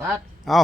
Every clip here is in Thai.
ตัดเอา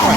โอ้ย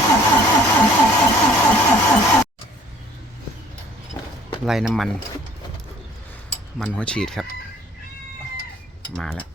ไล่น้ำมัน มันหัวฉีดครับ มาแล้ว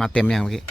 มาเต็มยังเมื่อกี้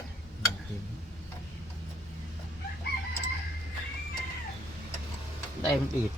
ได้มันอืด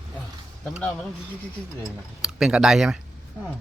ตำดามันต้องจิ๊ดๆๆเลยนะเป็นกระไดใช่ไหมอืม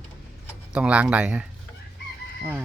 ต้องล้างไดฮะอืม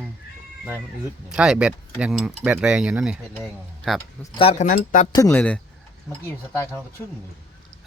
ได้มันอืดเนี่ยใช่เบ็ดยังเบ็ดแรงอยู่นั่นนี่เผ็ดแรงอะครับสตาร์ทคันนั้นตัดทึ่งเลยเลย เมื่อกี้สไตล์เขาก็ชึ่งเลย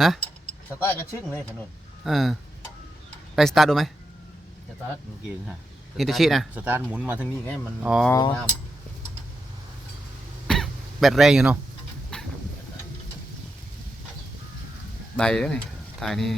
ฮะ สไตล์ก็ชึ่งเลยขนุนเออไปสตาร์ทดูไหมสตาร์ทเมื่อกี้ฮะฮิตาชินะสตาร์ทหมุนมาทางนี้ไงมันอ๋อ สวยงามแบตแรงอยู่เนาะไดแล้วนี่ ถ่ายนี่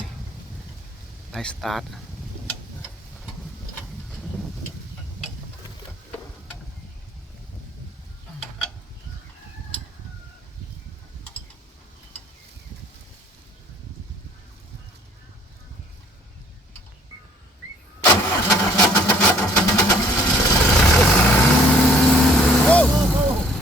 ไดสตาร์ท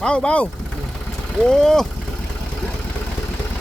เบาเบาโอ้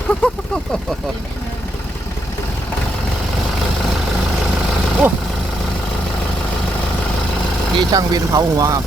โอ้ นี่ช่างวินเผาหัวครับ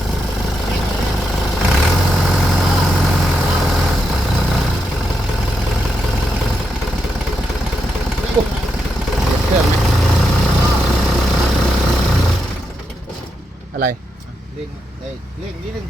โอ้เครื่องไหมอะไรเร่งเอ้ยเร่งนิดนึง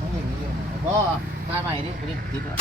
ต้องเร่งนิดนึงพ่อตายใหม่ดิไปดิติดแล้ว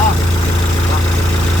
อ๋อ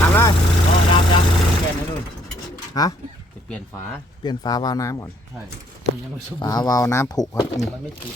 ทำได้ อ๋อดับดับเปลี่ยนให้ดู ฮะ จะเปลี่ยนฝา เปลี่ยนฝาวาล์วน้ำก่อน ใช่มันยังไม่สมบูฝารณ์วาล์วน้ำผุครับนี่มันไม่ติด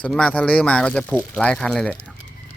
ส่วนมากถ้าลื้อมาก็จะผุหลายคันเลยแหละ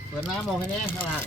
เปิดน้ำมองให้แน่ข้างล่าง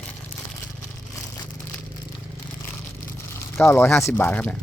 950 บาทครับเนี่ย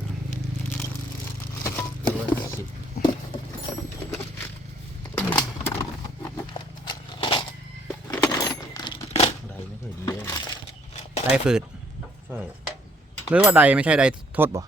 ร้อยห้าสิบใดไม่ค่อยดีเลยไดฝืดใช่หรือว่าไดไม่ใช่ไดโทษบ่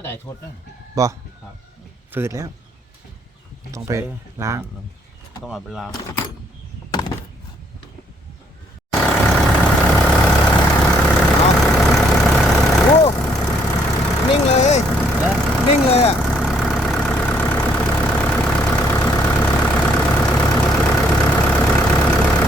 ก็ได้ทดนะบ่ครับฝืดแล้ว ต้องไปล้าง ต้องเอาไปล้างโอ้นิ่งเลยนะนิ่งเลยอะ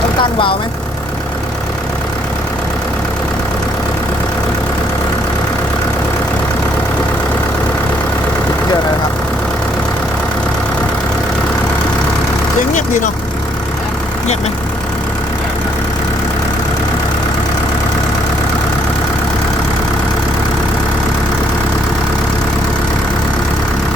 ต้องตั้งวาล์วไหมเยอะเลยครับเสียงเงียบ ดีเนาะเงียบไหม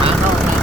หานอกนะ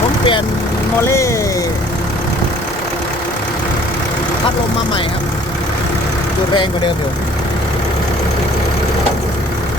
ผมเปลี่ยนโมเล่ พัดลมมาใหม่ครับดูแรงกว่าเดิมอยู่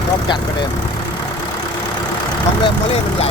รอบจัดกว่าเดิมของเดิมโมเล่มันใหญ่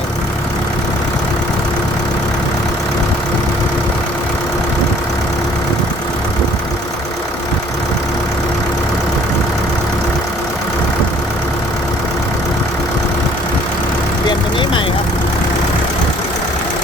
เปลี่ยนตัวนี้ใหม่ครับ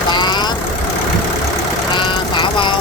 ฝาอ่าฝาวาล์ว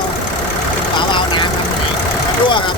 ฝาวาล์วน้ำครับอันนี้มันรั่วครับ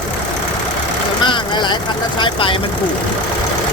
ส่วนมากหลาย ๆ คันถ้าใช้ไป มันผูก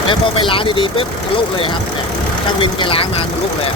แล้วพอไปล้างดีๆปุ๊บทะลุเลยครับเนี่ยช่างวินแกล้างมาทะลุเลย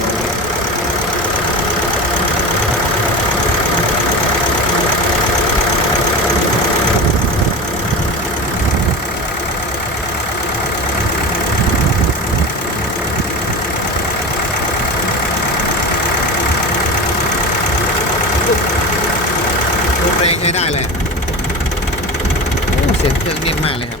เสียงเครื่องนิ่มมากเลยครับ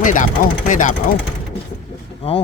ไม่ดับ เอาไม่ดับ เอาเอา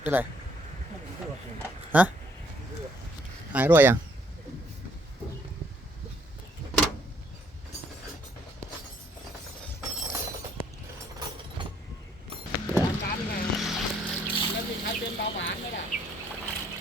เป็นไร ฮะ หายรวยยัง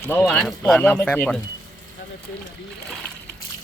เบาหวานครับก่อนแล้วไม่ล้างน้ำแป๊บเป็นก่อน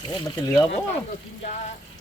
เอ๊ะมันจะเหลือบ่ก็กินยา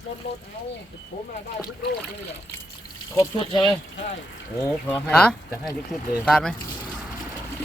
ลดลดเอาผมอะได้ทุกโรคเลยแหละครบชุดใช่ไหมใช่โอ้พอให้ฮะ จะให้ทุกชุดเลยตาดไหม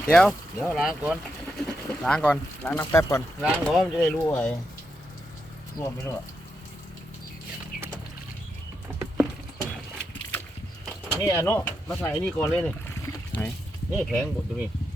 เดี๋ยวเดี๋ยวล้างก่อนล้างก่อนล้างน้ำแป๊บก่อนล้างก่อนมันจะได้รู้ไอ้รั่วไม่รั่วนี่อะเนาะมาใส่นี่ก่อนเลยนี่ไหนนี่แข็งหมดตรงนี้เ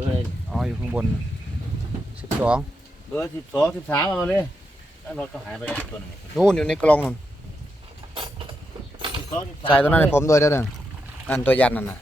บอร์อะไรอ๋ออยู่ข้างบนสิบสองเบอร์สิบสองสิบสามเอาเลยแล้วรถก็หายไปแล้วตัวหนึงนู่นอยู่ในกล่องนู่นสิบสองสิบสามใส่ตัวนั้นให้ผมด้วยเด้อเด้อนั่นตัวยันนั่นน่ะ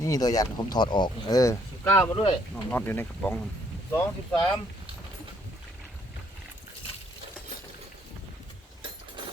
นี่ตัวยันผมถอดออก เออสิบเก้ามาด้วยน็อตอยู่ในกระป๋องนู่นสองสิบสาม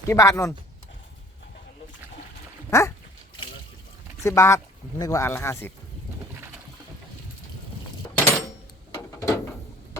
กี่บาทนนฮะสิบบาทนึกว่าอันละห้าสิบ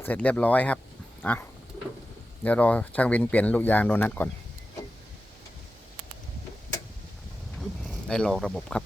สร็จเรียบร้อยครับอะเดี๋ยวรอช่างวินเปลี่ยนลูกยางโดนัทก่อน ได้ลองระบบครับ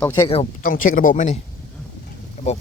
ต้องเช็คระบบต้องเช็คระบบไหมนี่ ระบบ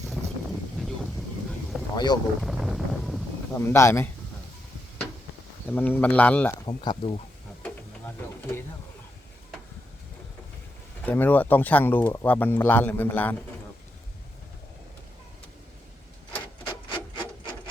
อ๋อโยกดูว่ามันได้ไหม แต่มันมันลันแหละผมขับดูโอเคครับแต่ไม่รู้ว่าต้องช่างดูว่ามันบาลานซ์หรือไม่บาลานซ์อ